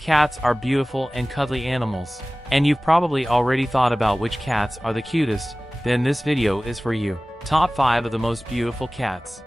Cats are beautiful and cuddly animals. And you've probably already thought about which cats are the cutest, then this video is for you. Top 5 of the most beautiful cats.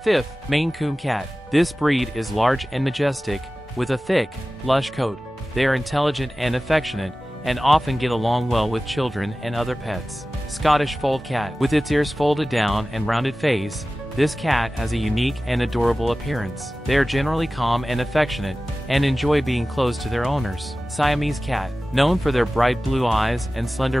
Fifth, Maine Coon Cat. This breed is large and majestic, with a thick, lush coat. They are intelligent and affectionate, and often get along well with children and other pets. Scottish Fold Cat. With its ears folded down and rounded face, this cat has a unique and adorable appearance. They are generally calm and affectionate, and enjoy being close to their owners. Siamese Cat. Known for their bright blue eyes and slender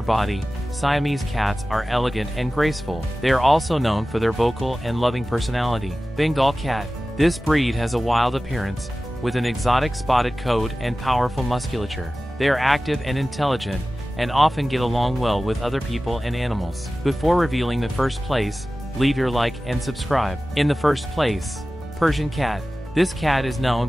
body, Siamese cats are elegant and graceful. They are also known for their vocal and loving personality. Bengal Cat. This breed has a wild appearance, with an exotic spotted coat and powerful musculature. They are active and intelligent, and often get along well with other people and animals. Before revealing the first place, leave your like and subscribe. In the first place, Persian Cat. This cat is known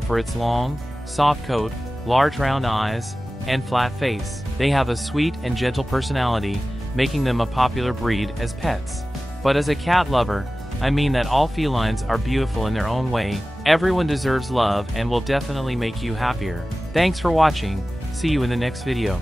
for its long, soft coat, large round eyes, and flat face. They have a sweet and gentle personality, making them a popular breed as pets. But as a cat lover, I mean that all felines are beautiful in their own way, everyone deserves love and will definitely make you happier. Thanks for watching, see you in the next video.